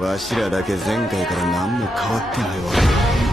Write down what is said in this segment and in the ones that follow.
わしらだけ前回から何も変わってないわ。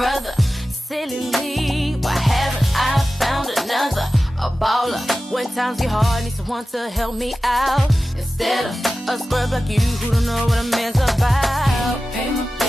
Brother. Silly me, why haven't I found another? A baller. When times get hard, need someone to help me out. Instead of a scrub like you who don't know what a man's about. Pay my bills,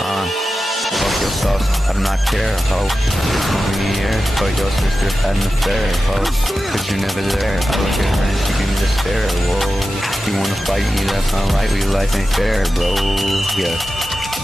Uh, fuck your sauce, I do not care, ho. So many years, but your sister had an affair, ho. Cause you never there. I look at her and she give me the stare, whoa. You wanna fight me, that's not right, your life ain't fair, bro. Yeah.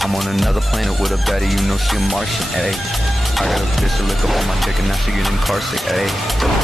I'm on another planet with a baddie, you know she a Martian, ayy. I got a bitch to lick up on my dick and now she getting incarcerated, ayy.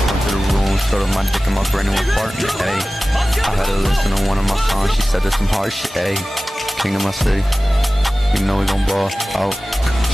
Went to the room, showed her my dick in my brand new apartment, ayy. I had to listen to one of my songs, she said there's some hard shit, ayy. King of my city. You know we gon' ball out.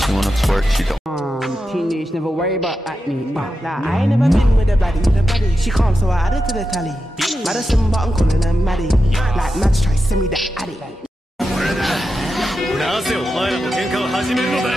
She wanna twerk, she don't. Teenage never worry about acne. Uh, like, I ain't never been with a baddie. She calm, so I added to the tally. Madison, but I'm calling her Maddie. Like, Mads try send me that addy. なぜお前らも喧嘩を始めるのだ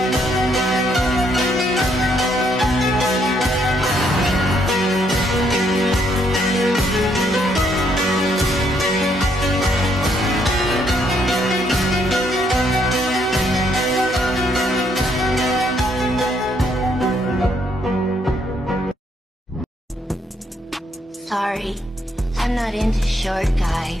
short guys.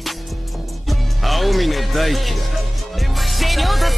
青峰大輝だ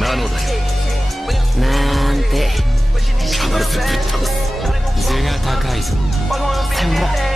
なのだよなんて。必ずぶっ倒す背が高いぞ。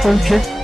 Bad,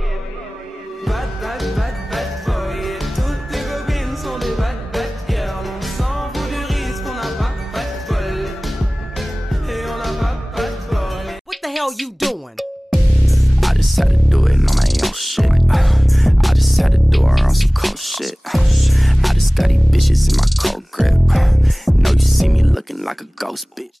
like a ghost bitch.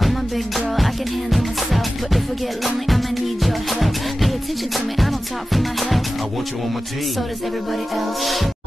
I'm a big girl, I can handle myself. But if I get lonely, I'ma need your help. Pay attention to me, I don't talk for my health. I want you on my team So does everybody else.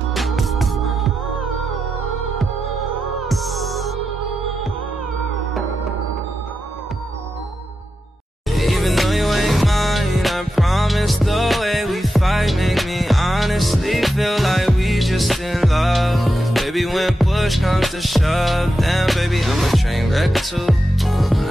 Comes to shove, damn baby, I'm a train wreck too.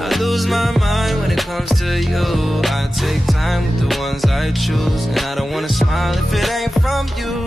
I lose my mind when it comes to you. I take time with the ones I choose, and I don't wanna smile if it ain't from you.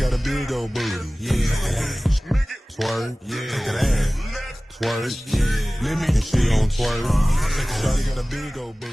Got a big old booty. Yeah. Twerk. Yeah. Look at that. Twerk. Yeah. On twerk. Got a big old booty.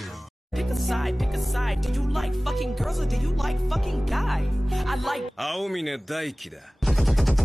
Pick a side, pick a side. Do you like fucking girls or do you like fucking guys? I like. Aomine Daiki だ。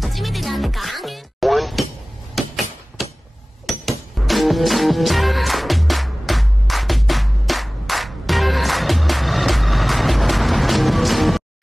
初めてなんか。One.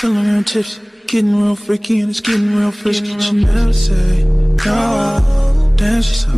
Hello, tips getting real freaky, and it's getting real frisky. She never say no. Damn, she's so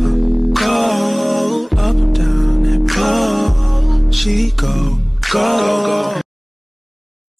cold. Up and down and go. She go, go.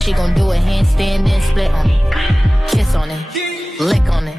She gon' do a handstand and split on it. Kiss on it. Lick on it.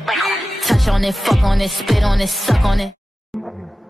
Touch on it, fuck on it, spit on it, suck on it.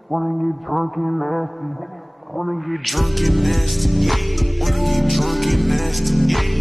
Wanna get drunk and nasty. Wanna get drunk and nasty. Yeah. Wanna get drunk and nasty. Yeah.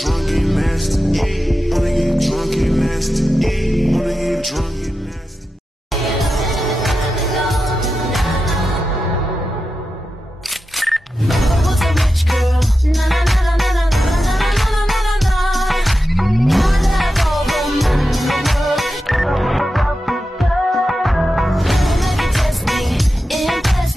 Drunk and nasty. Wanna get drunk and nasty. Wanna get drunk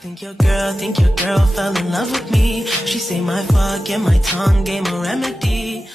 think your girl, think your girl fell in love with me. She say my fuck and my tongue gave a remedy.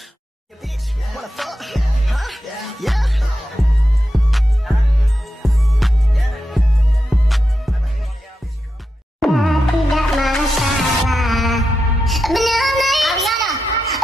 Banana, Ariana,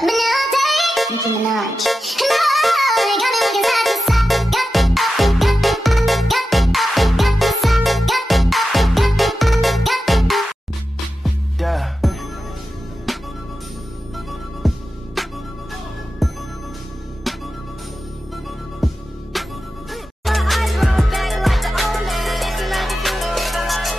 Banana Day, Nicki Minaj. No,